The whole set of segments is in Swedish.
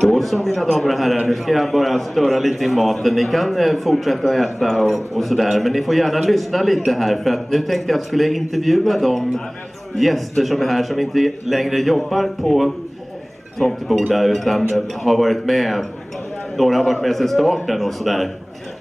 Då så mina damer och herrar, nu ska jag bara störa lite i maten. Ni kan eh, fortsätta att äta och, och sådär, men ni får gärna lyssna lite här för att nu tänkte jag att jag skulle intervjua de gäster som är här som inte längre jobbar på Tomteboda utan eh, har varit med, några har varit med sedan starten och sådär.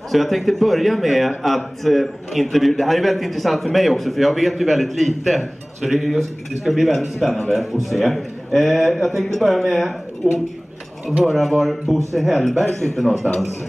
Så jag tänkte börja med att eh, intervjua, det här är väldigt intressant för mig också för jag vet ju väldigt lite. Så det, just, det ska bli väldigt spännande att se. Eh, jag tänkte börja med att höra var Bosse Hellberg sitter någonstans.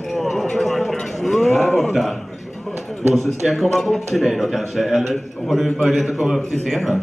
Här borta. Bosse, ska jag komma bort till dig då kanske? Eller har du möjlighet att komma upp till scenen?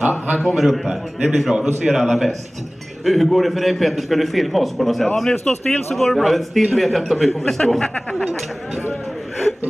Ja, han kommer upp här. Det blir bra, då ser alla bäst. Hur, går det för dig Peter? Ska du filma oss på något sätt? Ja, om ni står still så går det bra. Ja, still vet jag inte om vi kommer stå.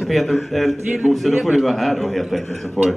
Peter, eh, Bosse, då får du vara här då helt enkelt så, får,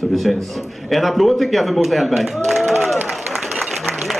så det syns. En applåd tycker jag för Bosse Hellberg.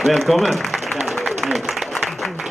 Välkommen!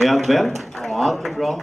Är allt väl? Ja, allt är bra.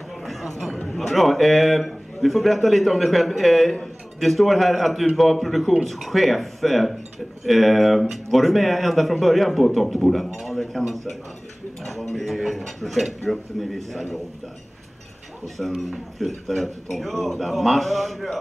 Bra. Eh, du får berätta lite om dig själv. Eh, det står här att du var produktionschef. Eh, eh, var du med ända från början på Tomteboda? Ja, det kan man säga. Jag var med i projektgruppen i vissa jobb där. Och sen flyttade jag till Tomteboda. Mars,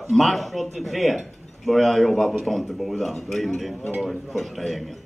mars 83 började jag jobba på Tomteboda. Då inledde jag första gänget.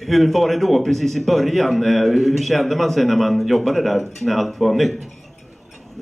Hur var det då, precis i början? Eh, Hur kände man sig när man jobbade där, när allt var nytt?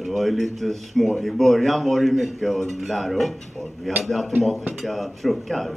Det var ju lite små... I början var det ju mycket att lära upp folk. Vi hade automatiska truckar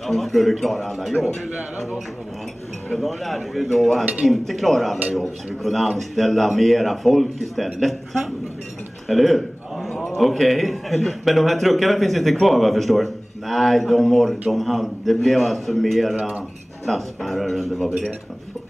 som skulle klara alla jobb. Och de lärde vi då att inte klara alla jobb så vi kunde anställa mera folk istället. Eller hur? Okej. Men de här truckarna finns inte kvar vad jag förstår? Nej, de var, de hade, det blev alltså mera plastbärare än det var beräknat för.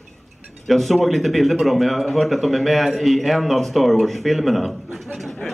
Jag såg lite bilder på dem, men jag har hört att de är med i en av Star Wars-filmerna.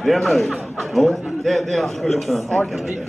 Det är möjligt. Jo, det, det skulle jag kunna tänka mig.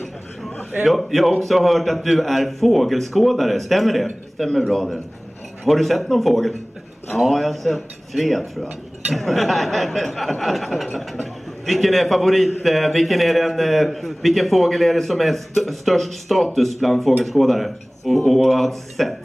Det. Jag, jag har också hört att du är fågelskådare, stämmer det? Stämmer bra det. Har du sett någon fågel? Ja, jag har sett tre tror jag. Vilken är favorit, eh, vilken, är den, eh, vilken fågel är det som är st störst status bland fågelskådare och, och har sett?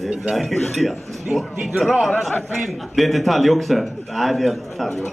Det är jättesvårt. Ditt raraste fynd. Det är inte talgoxe. Nej, det är inte talgoxe.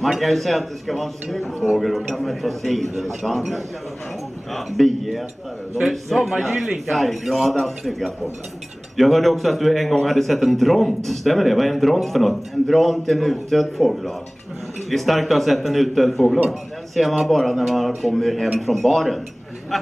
Man kan ju säga att det ska vara en snygg fågel. Då kan man ju ta sidensvans. Biätare. Sommargylling snygga. kan- Färgglada, snygga fåglar. Jag hörde också att du en gång hade sett en dront, stämmer det? Vad är en dront för något? En dront är en utdöd fågelart. Det är starkt att ha sett en utdöd fågelart. Den ser man bara när man kommer hem från baren.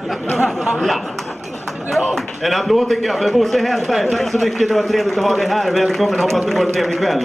Ja. En applåd tycker jag för Bosse Hellberg. Tack så mycket, det var trevligt att ha dig här. Välkommen, hoppas du får en trevlig kväll.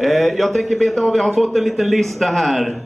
Eh, Jag tänker beta av, jag har fått en liten lista här